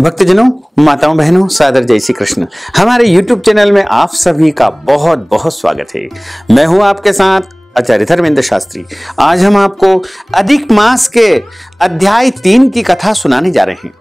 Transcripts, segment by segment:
भक्तजनों, माताओं, बहनों, सादर जय श्री कृष्ण। हमारे YouTube चैनल में आप सभी का बहुत बहुत स्वागत है। मैं हूँ आपके साथ आचार्य धर्मेंद्र शास्त्री। आज हम आपको अधिक मास के अध्याय तीन की कथा सुनाने जा रहे हैं।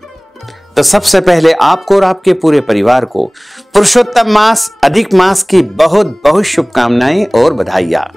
तो सबसे पहले आपको और आपके पूरे परिवार को पुरुषोत्तम मास, अधिक मास की बहुत बहुत शुभकामनाएँ और बधाइयाँ।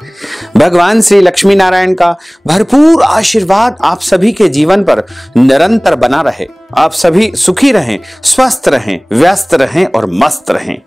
भगवान श्री लक्ष्मी नारायण का भरपूर आशीर्वाद आप सभी के जीवन पर निरंतर बना रहे। आप सभी सुखी रहें, स्वस्थ रहें, व्यस्त रहें और मस्त रहें।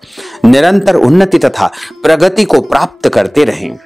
निरंतर उन्नति तथा प्रगति को प्राप्त करते रहें।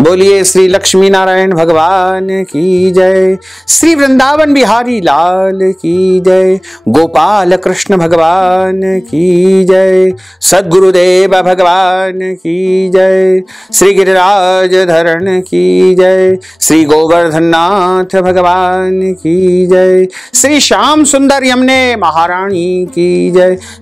बोलिए श्री लक्ष्मी नारायण भगवान की जय। श्री वृंदावन बिहारी लाल की जय। गोपाल कृष्ण भगवान की जय। सदगुरुदेव भगवान की जय। श्री गिरिराज धरण की जय। श्री गोवर्धन नाथ भगवान की जय। श्री श्याम सुंदर यमने महारानी की जय।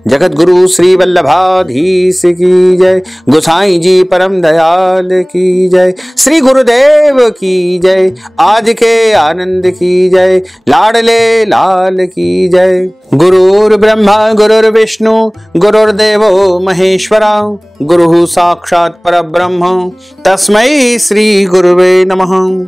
जगत गुरु श्री वल्लभाधीश की जय। गुसाई जी परम दयाल की जय। जय। श्री गुरुदेव की जय। आज के आनंद की जय। लाडले लाल की जय। गुरुर ब्रह्मा, गुरुर विष्णु गुरुर्देवो महेश्वरा, गुरु साक्षात पर ब्रह्म तस्मै श्री गुरुवे नमः।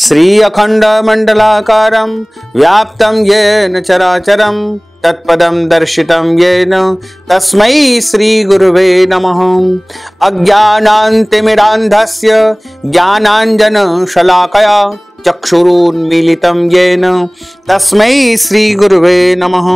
श्री अखंड मंडलाकारं व्याप्तं येन चराचरम्। तत्पदं दर्शितं येन। तस्मै श्रीगुरुवे नमः। अज्ञानान्तिमिरान्धस्य ज्ञानाञ्जनशलाकया चक्षुरुन्मीलितं येन। तस्मै श्रीगुरुवे नमः।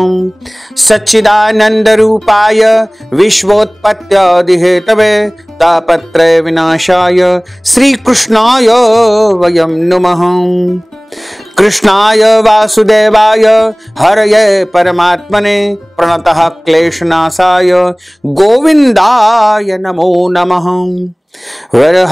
सच्चिदानन्दरूपाय विश्वोत्पत्त्यादिहेतवे तापत्रयविनाशाय श्रीकृष्णाय वयं नुमः। कृष्णाय वासुदेवाय, हरये परमात्मने प्रणतः क्लेशनाशाय, गोविन्दाय नमो नमः। वरः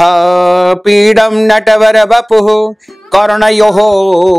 पीडं नटवरवपुः, कर्णयोः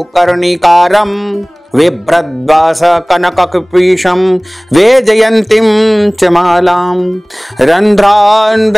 कर्णिकारम् बिभ्रद्वास कनकपीशं वेजयन्तीं च मालां। रन्ध्रान्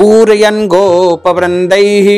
पूरयन् गोपवृन्दैः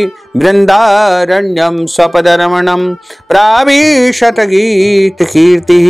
बृन्दारण्यं स्वपदरमणं प्राविशत गीतकीर्तिः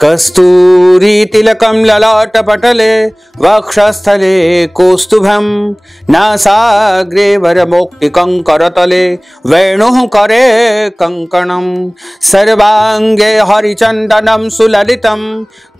कस्तूरीतिलकं ललाटपटले वक्षस्थले कौस्तुभं नासाग्रे वरमोक्तिकङ्करतले वेणुः करे कङ्कणं सर्वाङ्गे हरिचन्दनं सुललितं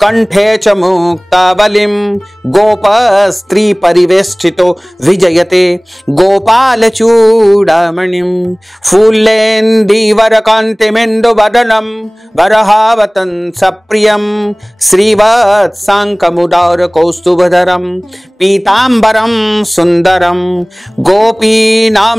कण्ठे च मुक्तावलिं। गोपस्त्रीपरिवेष्टितो विजयते। गोपालचूडामणिं। फूल्लेन्दीवरकान्तिमेन्दुवदनं। वरहावतं सप्रियं। श्रीवत्साङ्कमुदारकौस्तुभधरं। पीताम्बरं सुन्दरं। गोपीनां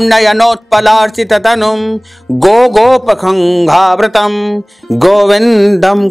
नयनोत्पलार्चिततनुं। गो गोपखङ्घावृतं गोविन्दं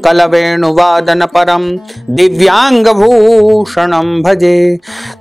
दिव्याङ्गभूषणं भजे।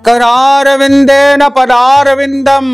करारविन्देन पदारविन्दम्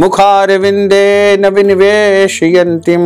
मुखारविन्देन विनिवेशयन्तीं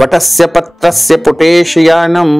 वटस्य पत्रस्य पुटेशयानं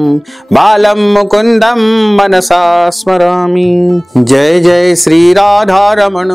बालं मुकुन्दं मनसा स्मरामि। जय जय श्रीराधारमण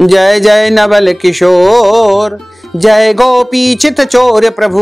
जय जय नवल किशोर जय गोपी चित चोर प्रभु,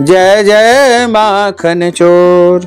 जय जय माखन चोर।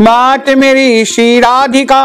मात मेरी श्री राधिका,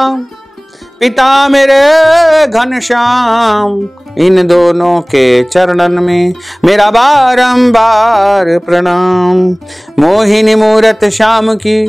पिता मेरे घनश्याम इन दोनों के चरणन में मेरा बारंबार प्रणाम। मोहिनी मूरत श्याम की,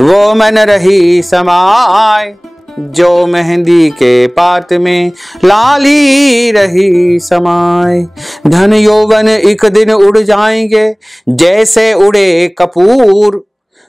वो मन रही समाय। जो मेहंदी के पात में लाली रही समाय धन यौवन एक दिन उड़ जाएँगे, जैसे उड़े कपूर।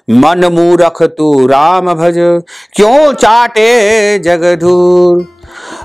मन मूरख तू राम भज, क्यों चाटे जगधूर?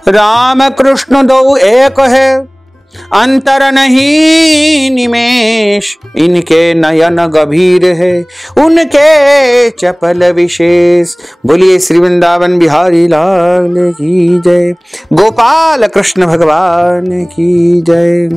राम कृष्ण दो एक है अंतर नहीं निमेश, इनके नयन गंभीर है, उनके चपल विशेष। बोलिए श्री वृंदावन बिहारी लाल की जय, गोपाल कृष्ण भगवान की जय।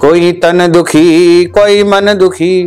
कोई तन दुखी, कोई मन दुखी,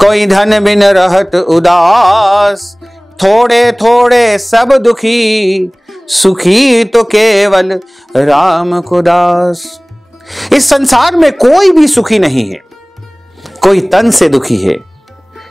कोई धन बिन रहत उदास थोड़े थोड़े सब दुखी सुखी तो केवल राम को दास। इस संसार में कोई भी सुखी नहीं है, कोई तन से दुखी है।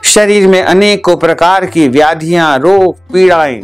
शरीर में अनेकों प्रकार की व्याधियाँ, रोग, पीड़ाएँ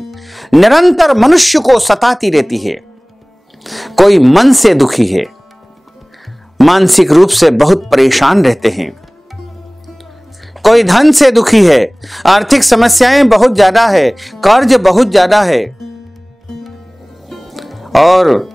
निरंतर मनुष्य को सताती रहती है। कोई मन से दुखी है, मानसिक रूप से बहुत परेशान रहते हैं। कोई धन से दुखी है, आर्थिक समस्याएँ बहुत ज़्यादा है कर्ज बहुत ज़्यादा है और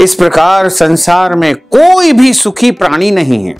इस प्रकार संसार में कोई भी सुखी प्राणी नहीं है।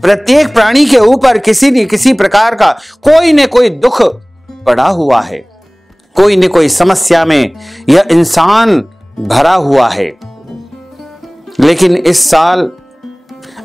प्रत्येक प्राणी के ऊपर किसी न किसी प्रकार का कोई न कोई दुख पड़ा हुआ है। कोई न कोई समस्या में यह इंसान भरा हुआ है। लेकिन इस साल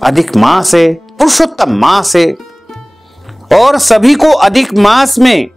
अधिक माह से, पुरुषोत्तम माह से और सभी को अधिक मास में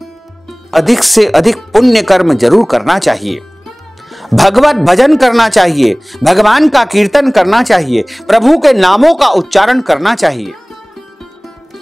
अधिक से अधिक पुण्य कर्म ज़रूर करना चाहिए। भगवत भजन करना चाहिए, भगवान का कीर्तन करना चाहिए, प्रभु के नामों का उच्चारण करना चाहिए।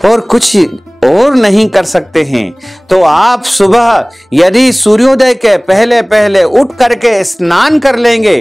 और कुछ और नहीं कर सकते हैं। तो आप सुबह यदि सूर्योदय के पहले पहले उठ करके स्नान कर लेंगे,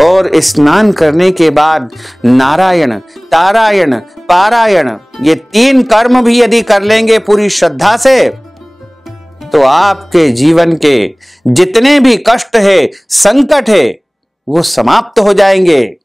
और स्नान करने के बाद नारायण, तारायण, पारायण, ये तीन कर्म भी यदि कर लेंगे पूरी श्रद्धा से तो आपके जीवन के जितने भी कष्ट है, संकट है, वो समाप्त हो जाएँगे।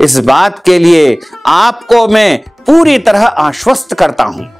इस बात के लिए आपको मैं पूरी तरह आश्वस्त करता हूँ।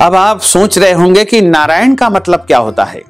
अब आप सोच रहे होंगे कि नारायण का मतलब क्या होता है?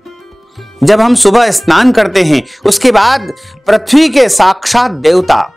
जब हम सुबह स्नान करते हैं, उसके बाद पृथ्वी के साक्षात देवता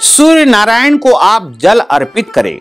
सूर्य नारायण को आप जल अर्पित करें।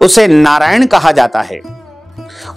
उसे नारायण कहा जाता है।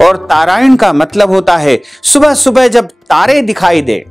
और तारायण का मतलब होता है सुबह सुबह जब तारे दिखाई दे,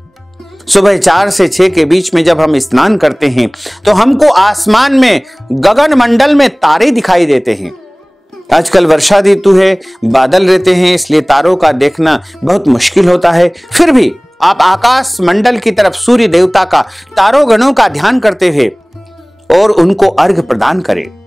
सुबह चार से छह के बीच में जब हम स्नान करते हैं तो हमको आसमान में, गगन मंडल में तारे दिखाई देते हैं। आजकल वर्षा ऋतु है, बादल रहते हैं, इसलिए तारों का देखना बहुत मुश्किल होता है। फिर भी आप आकाश मंडल की तरफ़ सूर्य देवता का तारों गणों का ध्यान करते हुए और उनको अर्घ प्रदान करें।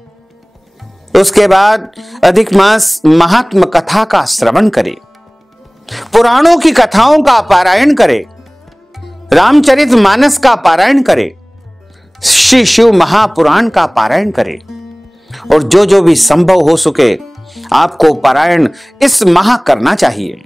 उसके बाद अधिक मास महात्म कथा का श्रवण करें, पुराणों की कथाओं का पारायण करें, रामचरित मानस का पारायण करें, श्री शिव महापुराण का पारायण करें। और जो जो भी संभव हो सके, आपको पारायण इस माह करना चाहिए।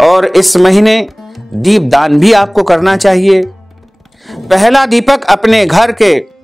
और इस महीने दीप दान भी आपको करना चाहिए। पहला दीपक अपने घर के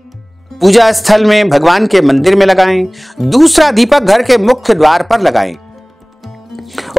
पूजा स्थल में भगवान के मंदिर में लगाएँ, दूसरा दीपक घर के मुख्य द्वार पर लगाएँ,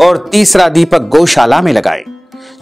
और तीसरा दीपक गौशाला में लगाएँ।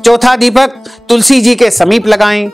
चौथा दीपक तुलसी जी के समीप लगाएँ।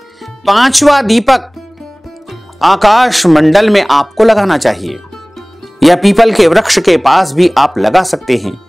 पांचवा दीपक आकाश मंडल में आपको लगाना चाहिए, या पीपल के वृक्ष के पास भी आप लगा सकते हैं।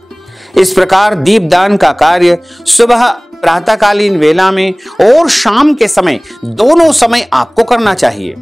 इस प्रकार दीपदान का कार्य सुबह प्रातःकालीन वेला में और शाम के समय दोनों समय आपको करना चाहिए।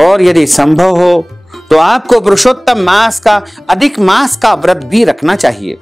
और यदि संभव हो तो आपको पुरुषोत्तम मास का, अधिक मास का व्रत भी रखना चाहिए।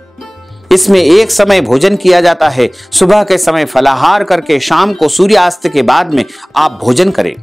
इसमें एक समय भोजन किया जाता है, सुबह के समय फलाहार करके, शाम को सूर्यास्त के बाद में आप भोजन करें।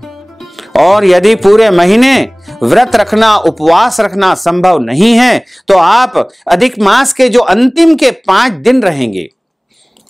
और यदि पूरे महीने व्रत रखना, उपवास रखना संभव नहीं है तो आप अधिक मास के जो अंतिम के पाँच दिन रहेंगे,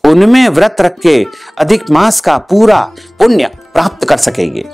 उनमें व्रत रख के अधिक मास का पूरा पुण्य प्राप्त कर सकेंगे।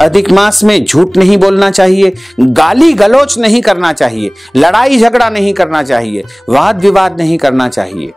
अधिक मास में झूठ नहीं बोलना चाहिए, गाली गलोच नहीं करना चाहिए, लड़ाई झगड़ा नहीं करना चाहिए, वाद विवाद नहीं करना चाहिए।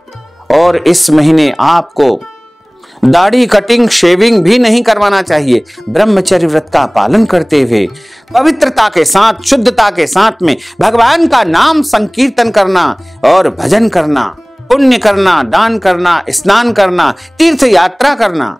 और इस महीने आपको दाढ़ी, कटिंग, शेविंग भी नहीं करवाना चाहिए। ब्रह्मचर्य व्रत का पालन करते हुए, पवित्रता के साथ, शुद्धता के साथ में भगवान का नाम संकीर्तन करना और भजन करना, पुण्य करना, दान करना, स्नान करना तीर्थ यात्रा करना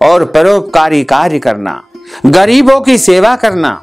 और परोपकारी कार्य करना। गरीबों की सेवा करना,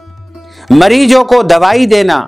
मरीजों को दवाई देना,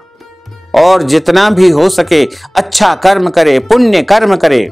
और जितना भी हो सके अच्छा कर्म करे, पुण्य कर्म करे।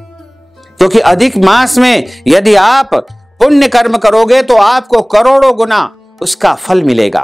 क्योंकि अधिक मास में यदि आप पुण्य कर्म करोगे तो आपको करोड़ों गुना उसका फल मिलेगा।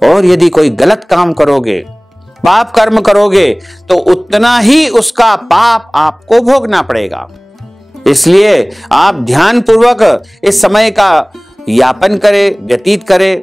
और यदि कोई गलत काम करोगे, पाप कर्म करोगे तो उतना ही उसका पाप आपको भोगना पड़ेगा। इसलिए आप ध्यान पूर्वक इस समय का यापन करें, व्यतीत करे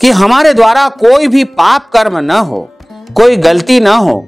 कि हमारे द्वारा कोई भी पाप कर्म न हो, कोई गलती न हो।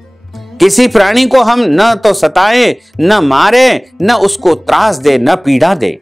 किसी प्राणी को हम न तो सताएँ, न मारे, न उसको त्रास दे, न पीड़ा दे।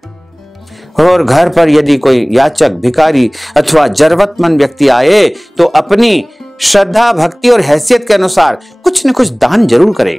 और घर पर यदि कोई याचक भिकारी अथवा जरूरतमंद व्यक्ति आए तो अपनी श्रद्धा, भक्ति और हैसियत के अनुसार कुछ न कुछ दान ज़रूर करें।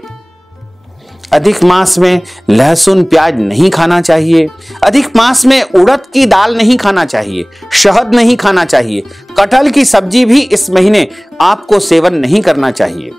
अधिक मास में लहसुन प्याज नहीं खाना चाहिए। अधिक मास में उड़द की दाल नहीं खाना चाहिए। शहद नहीं खाना चाहिए। कटहल की सब्ज़ी भी इस महीने आपको सेवन नहीं करना चाहिए।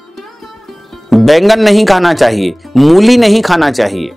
बैंगन नहीं खाना चाहिए। मूली नहीं खाना चाहिए।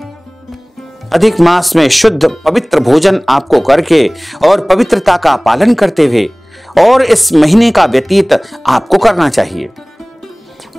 अधिक मास में शुद्ध पवित्र भोजन आपको करके और पवित्रता का पालन करते हुए और इस महीने का व्यतीत आपको करना चाहिए।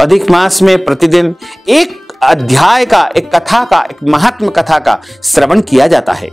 अधिक मास में प्रतिदिन एक अध्याय का, एक कथा का, एक महात्म कथा का श्रवण किया जाता है।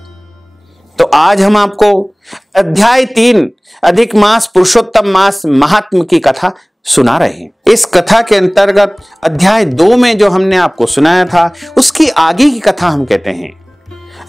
तो आज हम आपको अध्याय तीन, अधिक मास, पुरुषोत्तम मास, महात्म की कथा सुना रहे हैं। इस कथा के अंतर्गत अध्याय दो में जो हमने आपको सुनाया था, उसकी आगे की कथा हम कहते हैं।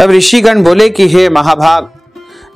अब ऋषिगण बोले कि, हे महाभाग,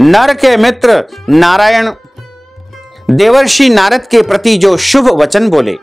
नर के मित्र नारायण, देवर्षि नारद के प्रति जो शुभ वचन बोले,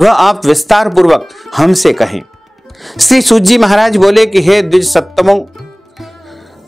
वह आप विस्तार पूर्वक हमसे कहें। श्री सूजी महाराज बोले कि हे द्विज सत्तमो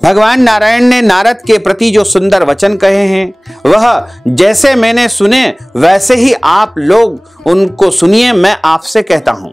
भगवान नारायण ने नारद के प्रति जो सुंदर वचन कहे हैं, वह जैसे मैंने सुने, वैसे ही आप लोग उनको सुनिए, मैं आपसे कहता हूँ।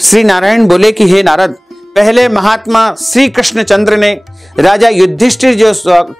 श्री नारायण बोले कि हे नारद, पहले महात्मा श्री कृष्ण चंद्र ने राजा युधिष्ठिर जो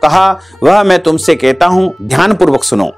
कहा, वह मैं तुमसे कहता हूँ ध्यान पूर्वक सुनो।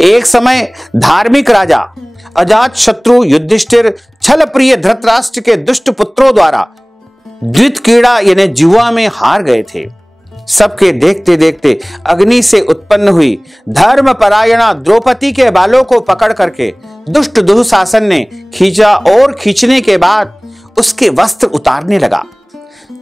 एक समय धार्मिक राजा अजात शत्रु युधिष्ठिर छल प्रिय धृतराष्ट्र के दुष्ट पुत्रों द्वारा द्वित कीड़ा यानी जुआ में हार गए थे। सबके देखते देखते अग्नि से उत्पन्न हुई धर्म परायणा द्रौपदी के बालों को पकड़ करके दुष्ट दुशासन ने खींचा और खींचने के बाद उसके वस्त्र उतारने लगा।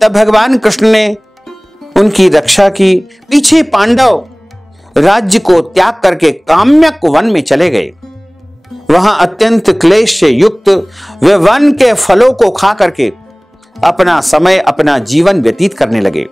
तब भगवान कृष्ण ने उनकी रक्षा की। पीछे पांडव राज्य को त्याग करके काम्यक वन में चले गए। वहाँ अत्यंत क्लेश से युक्त वे वन के फलों को खा करके अपना समय, अपना जीवन व्यतीत करने लगे।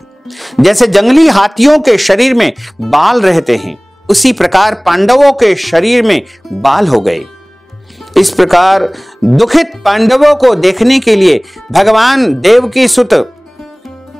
जैसे जंगली हाथियों के शरीर में बाल रहते हैं, उसी प्रकार पांडवों के शरीर में बाल हो गए। इस प्रकार दुखित पांडवों को देखने के लिए भगवान देव की सुत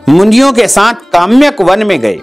मुनियों के साथ काम्यक वन में गए।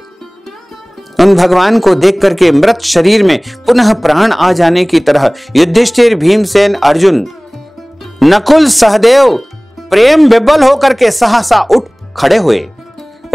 उन भगवान को देख करके मृत शरीर में पुनः प्राण आ जाने की तरह युधिष्ठिर, भीमसेन, अर्जुन, नकुल, सहदेव, प्रेम विबल होकर के सहसा उठ खड़े हुए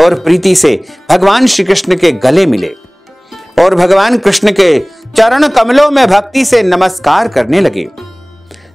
और प्रीति से भगवान श्री कृष्ण के गले मिले और भगवान कृष्ण के चरण कमलों में भक्ति से नमस्कार करने लगे।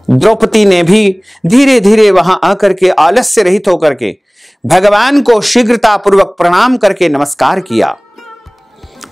द्रौपदी ने भी धीरे धीरे वहाँ आकर के आलस्य रहित होकर के भगवान को शीघ्रता पूर्वक प्रणाम करके नमस्कार किया।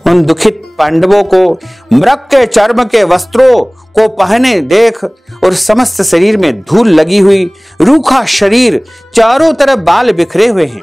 उन दुखित पांडवों को मृग के चर्म के वस्त्रों को पहने देख और समस्त शरीर में धूल लगी हुई, रूखा शरीर चारों तरफ़ बाल बिखरे हुए हैं।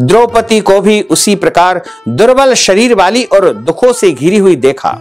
द्रौपदी को भी उसी प्रकार दुर्बल शरीर वाली और दुखों से घिरी हुई देखा।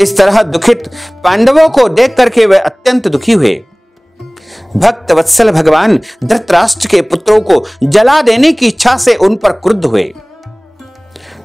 इस तरह दुखित पांडवों को देख करके वे अत्यंत दुखी हुए। भक्त वत्सल भगवान धृतराष्ट्र के पुत्रों को जला देने की इच्छा से उन पर क्रुद्ध हुए।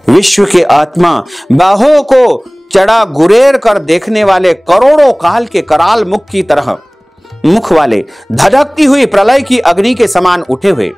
विश्व के आत्मा बाहों को चढ़ा गुरेर कर देखने वाले करोड़ों काल के कराल मुख की तरह, मुख वाले धधकती हुई प्रलय की अग्नि के समान उठे हुए।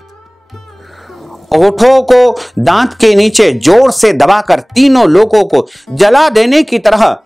ओठों को दांत के नीचे ज़ोर से दबाकर तीनों लोगों को जला देने की तरह,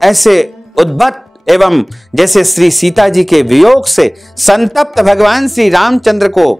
ऐसे उद्भत एवं जैसे श्री सीता जी के वियोग से संतप्त भगवान श्री रामचंद्र को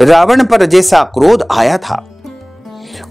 रावण पर जैसा क्रोध आया था।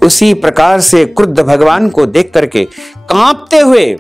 उसी प्रकार से क्रुद्ध भगवान को देख करके कांपते हुए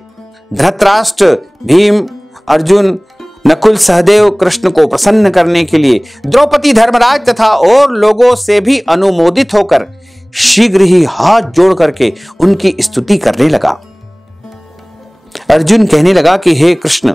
धृतराष्ट्र, भीम, अर्जुन, नकुल, सहदेव, कृष्ण को प्रसन्न करने के लिए द्रौपदी धर्मराज तथा और लोगों से भी अनुमोदित होकर शीघ्र ही हाथ जोड़ करके उनकी स्तुति करने लगा। अर्जुन कहने लगा कि, हे कृष्ण,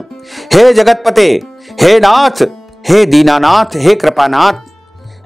हे जगतपते, हे नाथ, हे दीनानाथ, हे कृपानाथ,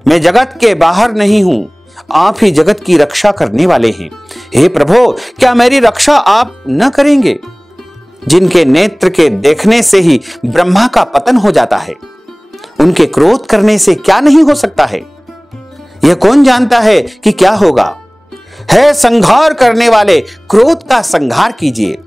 मैं जगत के बाहर नहीं हूँ। आप ही जगत की रक्षा करने वाले हैं। हे प्रभो, क्या मेरी रक्षा आप न करेंगे? जिनके नेत्र के देखने से ही ब्रह्मा का पतन हो जाता है, उनके क्रोध करने से क्या नहीं हो सकता है? यह कौन जानता है कि क्या होगा? है संघार करने वाले, क्रोध का संघार कीजिए।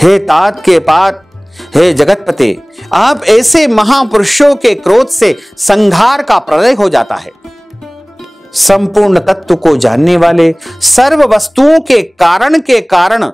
हे तात के पात, हे जगतपते, आप ऐसे महापुरुषों के क्रोध से संघार का प्रलय हो जाता है। संपूर्ण तत्व को जानने वाले, सर्व वस्तुओं के कारण के कारण,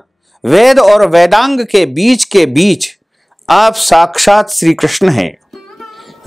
वेद और वेदांग के बीच के बीच आप साक्षात श्री कृष्ण हैं।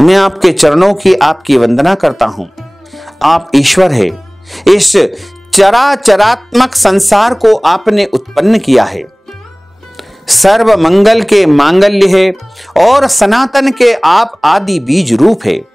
मैं आपके चरणों की आपकी वंदना करता हूँ। आप ईश्वर है। इस चराचरात्मक संसार को आपने उत्पन्न किया है। सर्व मंगल के मांगल्य है और सनातन के आप आदि बीज रूप है।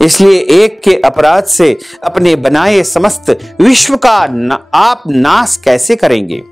इसलिए एक के अपराध से अपने बनाए समस्त विश्व का न, आप नाश कैसे करेंगे?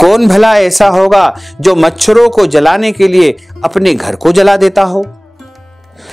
कौन भला ऐसा होगा जो मच्छरों को जलाने के लिए अपने घर को जला देता हो?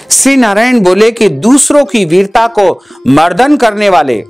श्री नारायण बोले कि दूसरों की वीरता को मर्दन करने वाले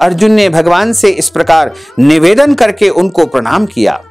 अर्जुन ने भगवान से इस प्रकार निवेदन करके उनको प्रणाम किया।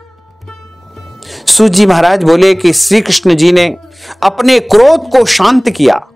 सूजी महाराज बोले कि श्री कृष्ण जी ने अपने क्रोध को शांत किया।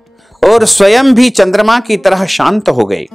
और स्वयं भी चंद्रमा की तरह शांत हो गए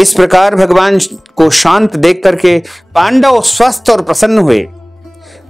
इस प्रकार भगवान को शांत देख करके पांडव स्वस्थ और प्रसन्न हुए।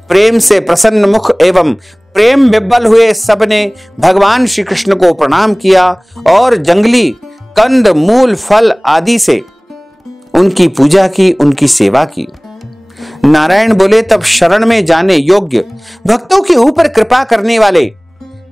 प्रेम से प्रसन्न मुख एवं प्रेम विब्बल हुए सबने भगवान श्री कृष्ण को प्रणाम किया और जंगली, कंद, मूल, फल आदि से उनकी पूजा की, उनकी सेवा की। नारायण बोले, तब शरण में जाने योग्य। भक्तों के ऊपर कृपा करने वाले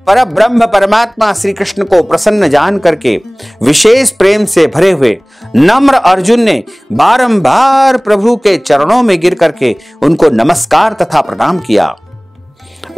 पर ब्रह्म परमात्मा श्री कृष्ण को प्रसन्न जान करके विशेष प्रेम से भरे हुए नम्र अर्जुन ने बारंबार प्रभु के चरणों में गिर करके उनको नमस्कार तथा प्रणाम किया।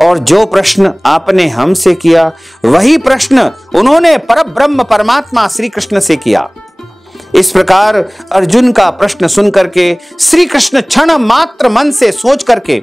और जो प्रश्न आपने हमसे किया, वही प्रश्न उन्होंने पर ब्रह्म परमात्मा श्री कृष्ण से किया। इस प्रकार अर्जुन का प्रश्न सुन करके श्री कृष्ण क्षण मात्र मन से सोच करके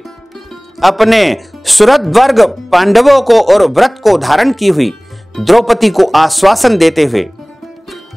अपने सुरत वर्ग पांडवों को और व्रत को धारण की हुई द्रौपदी को आश्वासन देते हुए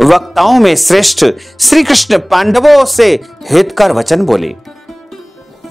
वक्ताओं में श्रेष्ठ श्री कृष्ण पांडवों से हितकर वचन बोले।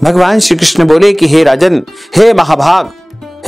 भगवान श्री कृष्ण बोले कि, हे राजन, हे महाभाग,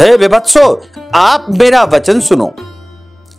हे विभत्सो, आप मेरा वचन सुनो।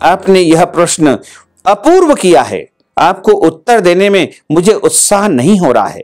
आपने यह प्रश्न अपूर्व किया है। आपको उत्तर देने में मुझे उत्साह नहीं हो रहा है।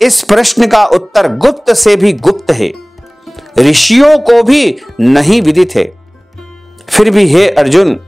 इस प्रश्न का उत्तर गुप्त से भी गुप्त है। ऋषियों को भी नहीं विदित है। फिर भी हे अर्जुन,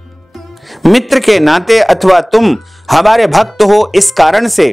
मित्र के नाते अथवा तुम हमारे भक्त हो इस कारण से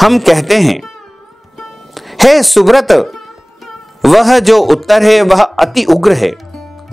हम कहते हैं, हे सुब्रत वह जो उत्तर है वह अति उग्र है।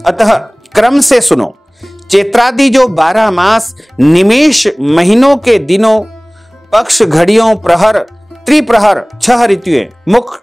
अतः क्रम से सुनो, चेत्रादि जो बारह मास निमेश महीनों के दिनों, पक्ष घड़ियों, प्रहर त्रिप्रहर, छह ऋतुएँ, मुख,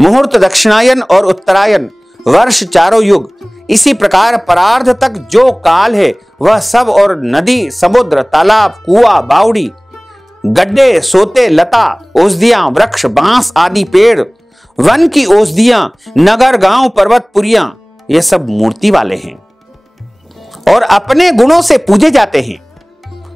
मुहूर्त दक्षिणायन और उत्तरायण वर्ष चारों युग। इसी प्रकार परार्ध तक जो काल है, वह सब और नदी, समुद्र, तालाब, कुआ, बावड़ी, गड्ढे, सोते, लता औषधियाँ वृक्ष, बाँस आदि पेड़, वन की औषधियाँ नगर, गाँव, पर्वत, पुरिया, ये सब मूर्ति वाले हैं। और अपने गुणों से पूजे जाते हैं।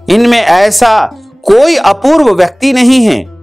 इनमें ऐसा कोई अपूर्व व्यक्ति नहीं है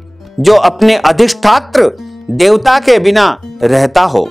जो अपने अधिष्ठात्र देवता के बिना रहता हो।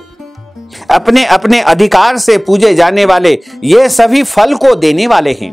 अपने अपने अधिकार से पूजे जाने वाले ये सभी फल को देने वाले हैं।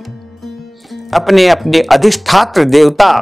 अपने अपने अधिष्ठात्र देवता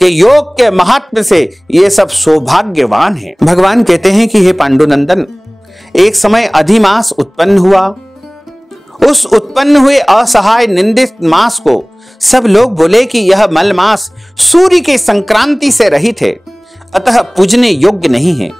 के योग के महात्म से ये सब सौभाग्यवान हैं। भगवान कहते हैं कि हे पांडुनंदन, एक समय अधिमास उत्पन्न हुआ। उस उत्पन्न हुए असहाय निंदित मास को सब लोग बोले कि यह मल मास सूर्य के संक्रांति से रहित है। अतः पूजने योग्य नहीं है।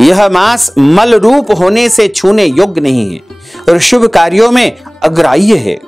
यह मास मल रूप होने से छूने योग्य नहीं है और शुभ कार्यों में अग्राह्य है।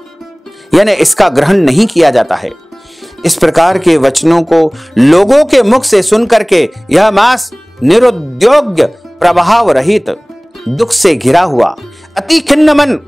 यानी इसका ग्रहण नहीं किया जाता है। इस प्रकार के वचनों को लोगों के मुख से सुनकर के यह मास निरुद्योग प्रभाव रहित दुख से घिरा हुआ, अति खिन्न मन,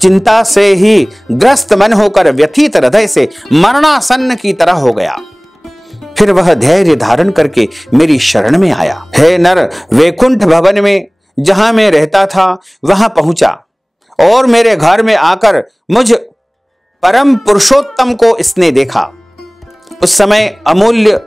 चिंता से ही ग्रस्त मन होकर व्यथित हृदय से मरणासन्न की तरह हो गया। फिर वह धैर्य धारण करके मेरी शरण में आया। हे नर, वैकुंठ भवन में जहाँ मैं रहता था, वहाँ पहुँचा और मेरे घर में आकर मुझ परम पुरुषोत्तम को इसने देखा। उस समय अमूल्य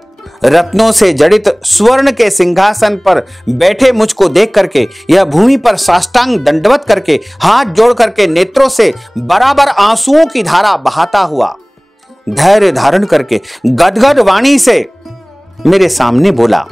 रत्नों से जड़ित स्वर्ण के सिंहासन पर बैठे मुझको देख करके, यह भूमि पर साष्टांग दंडवत करके, हाथ जोड़ करके नेत्रों से बराबर आंसुओं की धारा बहाता हुआ धैर्य धारण करके, गदगद वाणी से मेरे सामने बोला।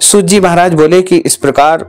सूजी महाराज बोले कि इस प्रकार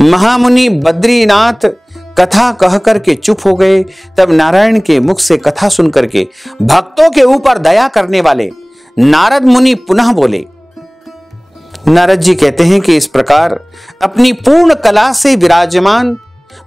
महामुनि बद्रीनाथ कथा कह करके चुप हो गए। तब नारायण के मुख से कथा सुन करके भक्तों के ऊपर दया करने वाले नारद मुनि पुनः बोले, नारद जी कहते हैं कि इस प्रकार अपनी पूर्ण कला से विराजमान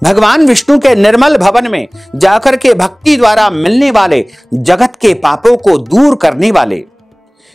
भगवान विष्णु के निर्मल भवन में जाकर के भक्ति द्वारा मिलने वाले जगत के पापों को दूर करने वाले,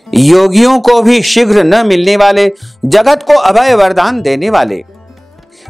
योगियों को भी शीघ्र न मिलने वाले, जगत को अभय वरदान देने वाले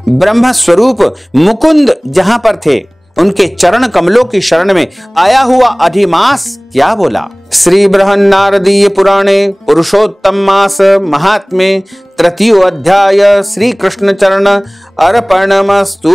ब्रह्म स्वरूप मुकुंद जहाँ पर थे, उनके चरण कमलों की शरण में आया हुआ अधिमास क्या बोला? श्री बृहन नारदीय पुराणे, पुरुषोत्तम मास, महात्मे, तृतीय अध्याय श्री कृष्ण चरण अर्पणमस्तु।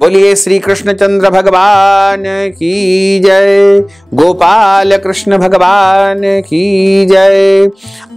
बोलिए श्री कृष्ण चंद्र भगवान की जय गोपाल कृष्ण भगवान की जय।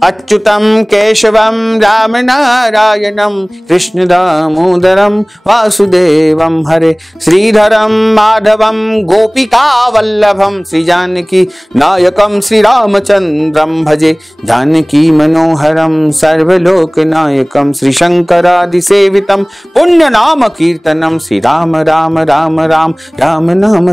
अच्युतम केशवम राम नारायणम कृष्ण दामोदरम वासुदेवम हरे। श्रीधरम माधवम गोपिका वल्लभम श्री जानकी नायकम श्री रामचंद्रम भजे। जानकी मनोहरम सर्वलोक नायकम श्री शंकरादि सेवितम पुण्य नाम कीर्तनम श्री राम राम राम राम राम नाम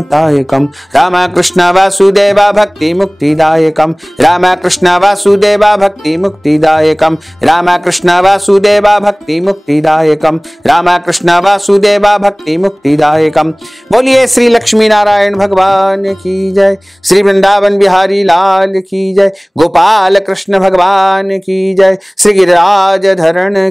तायकम राम कृष्ण वासुदेव भक्ति मुक्तिदायकम राम कृष्ण वासुदेव भक्ति मुक्तिदायकम राम कृष्ण वासुदेव भक्ति मुक्तिदायकम राम कृष्ण वासुदेव भक्ति मुक्तिदायकम बोलिए श्री लक्ष्मी नारायण भगवान की जय। श्री वृंदावन बिहारी लाल की जय। गोपाल कृष्ण भगवान की जय। श्री गिरिराज धरण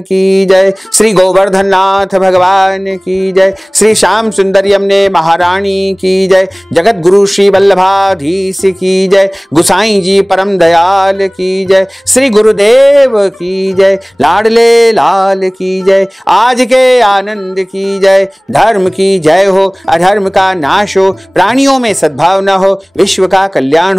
की जय। श्री गोवर्धन नाथ भगवान की जय। श्री श्याम सुंदर यमने महारानी की जय। जगत गुरु श्री वल्लभाधीश की जय। गुसाई जी परम दयाल की जय। श्री गुरुदेव की जय। लाडले लाल की जय। आज के आनंद की जय। धर्म की जय हो, अधर्म का नाश हो, प्राणियों में सद्भावना हो, विश्व का कल्याण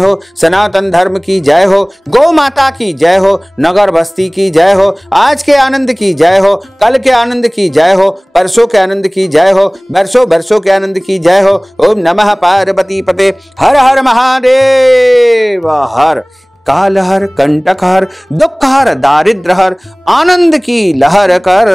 हो, सनातन धर्म की जय हो गौ माता की जय हो, नगर बस्ती की जय हो, आज के आनंद की जय हो, कल के आनंद की जय हो, परसों के आनंद की जय हो, बरसों बरसों के आनंद की जय हो। ओम नमः पार्वती पते हर हर महादेव। हर काल हर कंटक हर दुख हर दारिद्र हर आनंद की लहर कर।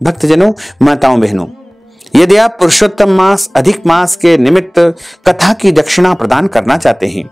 भक्तजनों, माताओं बहनों, यदि आप पुरुषोत्तम मास, अधिक मास के निमित्त कथा की दक्षिणा प्रदान करना चाहते हैं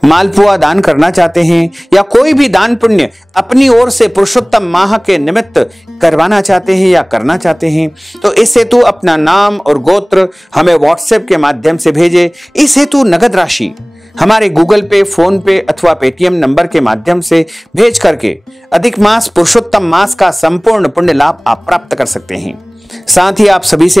मालपुआ दान करना चाहते हैं या कोई भी दान पुण्य अपनी ओर से पुरुषोत्तम माह के निमित्त करवाना चाहते हैं या करना चाहते हैं तो इस हेतु अपना नाम और गोत्र हमें व्हाट्सएप के माध्यम से भेजे। इस हेतु नगद राशि हमारे गूगल पे फ़ोन पे अथवा पेटीएम नंबर के माध्यम से भेज करके अधिक मास पुरुषोत्तम मास का संपूर्ण पुण्य लाभ आप प्राप्त कर सकते हैं। साथ ही आप सभी से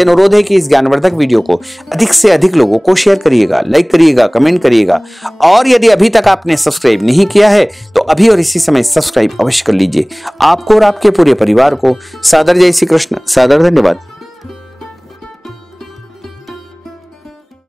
अनुरोध है कि इस ज्ञानवर्धक वीडियो को अधिक से अधिक लोगों को शेयर करिएगा लाइक करिएगा कमेंट करिएगा। और यदि अभी तक आपने सब्सक्राइब नहीं किया है तो अभी और इसी समय सब्सक्राइब अवश्य कर लीजिए। आपको और आपके पूरे परिवार को सादर जय श्री कृष्ण। सादर धन्यवाद।